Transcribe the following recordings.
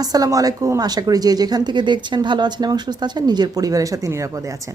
আসসালামু আলাইকুম। আশা করি যে যেখান থেকে দেখছেন, ভালো আছেন এবং সুস্থ আছেন, নিজের পরিবারের সাথে নিরাপদে আছেন।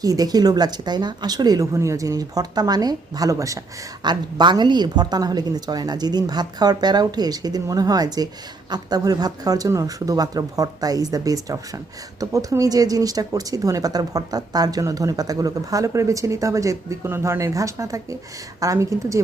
কি দেখি লোভ লাগছে, তাই না? আসলে লোভনীয় জিনিস, ভর্তা মানে ভালোবাসা। আর বাঙালির ভর্তা না হলে কিন্তু চলে না। যেদিন ভাত খাওয়ার প্যারা উঠে সেদিন মনে হয় যে আত্মা ভরে ভাত খাওয়ার জন্য শুধুমাত্র ভর্তা ইজ দ্য বেস্ট অপশন তো প্রথমেই যে জিনিসটা করছি, ধনে পাতার ভর্তা, তার জন্য ধনে পাতাগুলোকে ভালো করে বেছে নিতে হবে, যদি কোনো ধরনের ঘাস না থাকে। আর আমি কিন্তু যে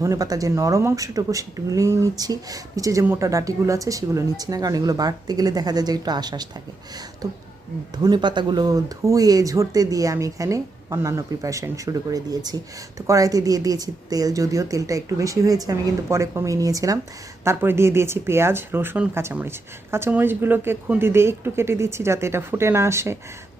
ধনে পাতার যে নরম অংশটুকু সেটুগুলোই নিচ্ছি। নিচে যে মোটা ডাটিগুলো আছে, সেগুলো নিচ্ছি না, কারণ এগুলো বাড়তে গেলে দেখা যায় যে একটু আশ্বাস থাকে। তো ধনে পাতাগুলো ধুয়ে, ঝরতে দিয়ে আমি এখানে অন্যান্য প্রিপারেশন শুরু করে দিয়েছি। তো কড়াইতে দিয়ে দিয়েছি তেল, যদিও তেলটা একটু বেশি হয়েছে, আমি কিন্তু পরে কমিয়ে নিয়েছিলাম। তারপরে দিয়ে দিয়েছি পেঁয়াজ, রসুন, কাঁচামরিচ। কাঁচামরিচগুলোকে খুন্তি দিয়ে একটু কেটে দিচ্ছি যাতে এটা ফুটে না আসে।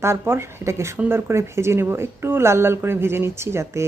তারপর এটাকে সুন্দর করে ভেজে নেব। একটু লাল লাল করে ভেজে নিচ্ছি যাতে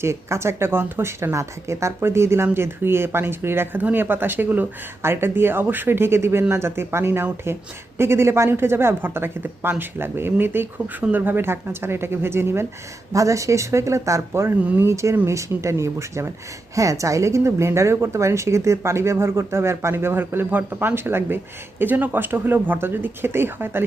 যে কাঁচা একটা গন্ধ সেটা না থাকে। তারপরে দিয়ে দিলাম যে ধুয়ে, পানি ঝরিয়ে রাখা ধনিয়া পাতা সেগুলো। আর এটা দিয়ে অবশ্যই ঢেকে দিবেন না যাতে পানি না উঠে। ঢেকে দিলে পানি উঠে যাবে আর ভর্তাটা খেতে পানসে লাগবে। এমনিতেই খুব সুন্দরভাবে ঢাকনা ছাড়া এটাকে ভেজে নেবেন। ভাজা শেষ হয়ে গেলে তারপর নিজের মেশিনটা নিয়ে বসে যাবেন। হ্যাঁ চাইলে কিন্তু ব্লেন্ডারেও করতে পারেন, সেক্ষেত্রে পানি ব্যবহার করতে হবে। আর পানি ব্যবহার করলে ভর্তা পানসে লাগবে। এজন্য কষ্ট হলেও ভর্তা যদি খেতেই হয়, তাহলে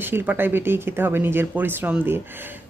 শিলপাটায় বেটেই খেতে হবে নিজের পরিশ্রম দিয়ে।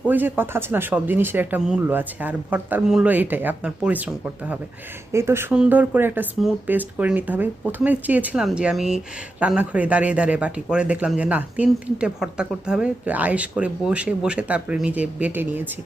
ওই যে কথা আছে না, সব জিনিসের একটা মূল্য আছে। আর ভর্তার মূল্য এটাই, আপনার পরিশ্রম করতে হবে। এই তো সুন্দর করে একটা স্মুথ পেস্ট করে নিতে হবে। প্রথমে চেয়েছিলাম যে আমি রান্নাঘরে দাঁড়িয়ে দাঁড়িয়ে বাটি করে দেখলাম যে না, তিন তিনটে ভর্তা করতে হবে আয়েস করে বসে বসে তারপরে নিজে বেটে নিয়েছি।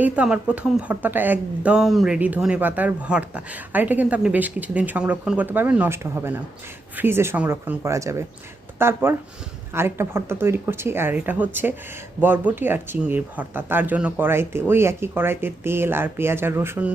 এই তো আমার প্রথম ভর্তাটা একদম রেডি ধনে পাতার ভর্তা। আর এটা কিন্তু আপনি বেশ কিছুদিন সংরক্ষণ করতে পারবেন, নষ্ট হবে না। ফ্রিজে সংরক্ষণ করা যাবে। তারপর আরেকটা ভর্তা তৈরি করছি, আর এটা হচ্ছে বরবটি আর চিংড়ির ভর্তা। তার জন্য কড়াইতে, ওই একই কড়াইতে তেল আর পেঁয়াজ আর রসুন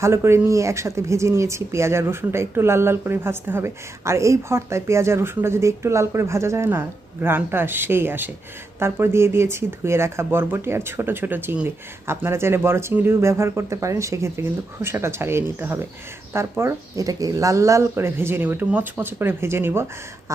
ভালো করে নিয়ে একসাথে ভেজে নিয়েছি। পেঁয়াজ আর রসুনটা একটু লাল লাল করে ভাজতে হবে। আর এই ভর্তায় পেঁয়াজ আর রসুনটা যদি একটু লাল করে ভাজা যায় না ঘ্রানটা সেই আসে। তারপর দিয়ে দিয়েছি ধুয়ে রাখা বরবটি আর ছোট ছোট চিংড়ি। আপনারা চাইলে বড় চিংড়িও ব্যবহার করতে পারেন, সেক্ষেত্রে কিন্তু খোসাটা ছাড়িয়ে নিতে হবে। তারপর এটাকে লাল লাল করে ভেজে নিব, একটু মচমচে করে ভেজে নিব।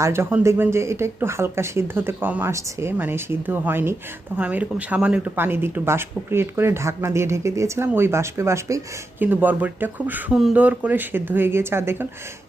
আর যখন দেখবেন যে এটা একটু হালকা সিদ্ধ হতে কম আসছে মানে সিদ্ধ হয়নি, তখন আমি এরকম সামান্য একটু পানি দিয়ে একটু বাষ্প ক্রিয়েট করে ঢাকনা দিয়ে ঢেকে দিয়েছিলাম, ওই বাষ্পে বাষ্পেই কিন্তু বরবটিটা খুব সুন্দর করে সেদ্ধ হয়ে গিয়েছে। আর দেখুন,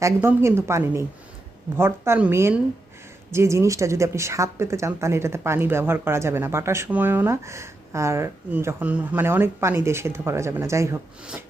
একদম কিন্তু পানি নেই। ভর্তার মেন যে জিনিসটা যদি আপনি স্বাদ পেতে চান, তাহলে এটাতে পানি ব্যবহার করা যাবে না। বাটার সময়ও না আর যখন মানে অনেক পানি দিয়ে সেদ্ধ করা যাবে না, যাই হোক।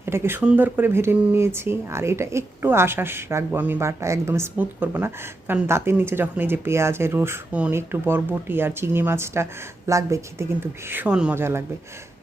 এটাকে সুন্দর করে ভেটে নিয়েছি, আর এটা একটু আশ্বাস রাখব আমি, বাটা একদম স্মুথ করব না। কারণ দাঁতের নিচে যখন এই যে পেঁয়াজ রসুন, একটু বরবটি আর চিংড়ি মাছটা লাগবে, খেতে কিন্তু ভীষণ মজা লাগবে।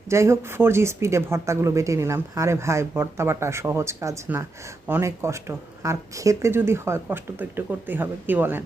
যাই হোক ফোর জি স্পিডে ভর্তাগুলো বেটে নিলাম। আরে ভাই, ভর্তা বাটা সহজ কাজ না, অনেক কষ্ট। আর খেতে যদি হয়, কষ্ট তো একটু করতেই হবে, কি বলেন?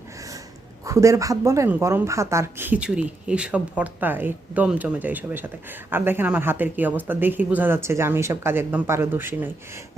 খুদের ভাত বলেন, গরম ভাত আর খিচুড়ি, এইসব ভর্তা একদম জমে যায় এসবের সাথে। আর দেখেন আমার হাতের কি অবস্থা, দেখেই বোঝা যাচ্ছে যে আমি এসব কাজে একদম পারদর্শী নই,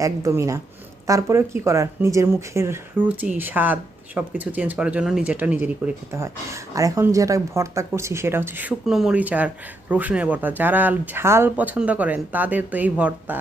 একদমই না। তারপরেও কি করার, নিজের মুখের রুচি, স্বাদ সব কিছু চেঞ্জ করার জন্য নিজেরটা নিজেরই করে খেতে হয়। আর এখন যেটা ভর্তা করছি সেটা হচ্ছে শুকনো মরিচ আর রসুনের ভর্তা যারা ঝাল পছন্দ করেন, তাদের তো এই ভর্তা।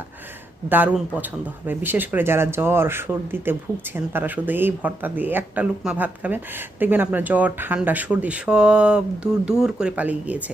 দারুণ পছন্দ হবে। বিশেষ করে যারা জ্বর, সর্দিতে ভুগছেন, তারা শুধু এই ভর্তা দিয়ে একটা লুকমা ভাত খাবেন। দেখবেন আপনার জ্বর, ঠান্ডা, সর্দি সব দূর দূর করে পালিয়ে গিয়েছে।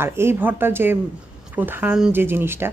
আর এই ভর্তার যে প্রধান যে জিনিসটা,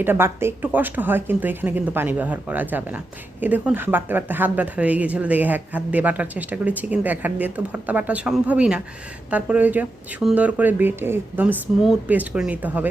এটা বাড়তে একটু কষ্ট হয়, কিন্তু এখানে কিন্তু পানি ব্যবহার করা যাবে না। এ দেখুন, বাড়তে বাড়তে হাত ব্যথা হয়ে গিয়েছিল, দেখে এক হাত দিয়ে বাটার চেষ্টা করেছি, কিন্তু এক হাত দিয়ে তো ভর্তা বাটা সম্ভবই না। তারপরে ওই যে সুন্দর করে বেটে একদম স্মুথ পেস্ট করে নিতে হবে।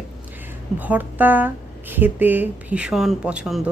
ভর্তা খেতে ভীষণ পছন্দ।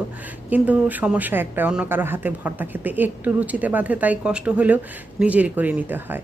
কিন্তু সমস্যা একটা, অন্য কারও হাতে ভর্তা খেতে একটু রুচিতে বাঁধে, তাই কষ্ট হলেও নিজেরই করে নিতে হয়।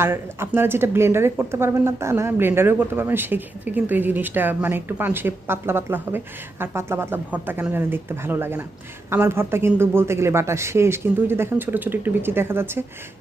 আর আপনারা যেটা ব্লেন্ডারে করতে পারবেন না, তা না, ব্লেন্ডারেও করতে পারবেন, সেক্ষেত্রে কিন্তু এই জিনিসটা মানে একটু পানসে পাতলা পাতলা হবে। আর পাতলা পাতলা ভর্তা কেন জানে দেখতে ভালো লাগে না। আমার ভর্তা কিন্তু বলতে গেলে বাটা শেষ, কিন্তু ওই যে দেখেন ছোটো ছোটো একটু বিচি দেখা যাচ্ছে,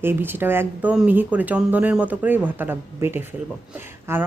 এই বিচিটাও একদম মিহি করে, চন্দনের মতো করে এই ভর্তাটা বেটে ফেলব। আর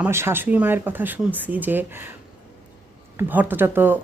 আমার শাশুড়ি মায়ের কথা শুনছি যে ভর্তা যত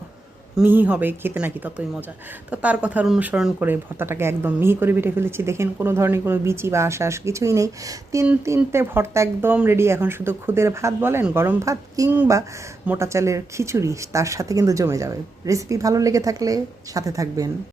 মিহি হবে, খেতে নাকি ততই মজা। তো তার কথার অনুসরণ করে ভর্তাটাকে একদম মিহি করে বেটে ফেলেছি। দেখেন, কোনো ধরনের কোনো বিচি বা আশ্বাস কিছুই নেই। তিন, তিনটে ভর্তা একদম রেডি এখন শুধু খুদের ভাত বলেন, গরম ভাত কিংবা মোটা চালের খিচুড়ি, তার সাথে কিন্তু জমে যাবে। রেসিপি ভালো লেগে থাকলে সাথে থাকবেন।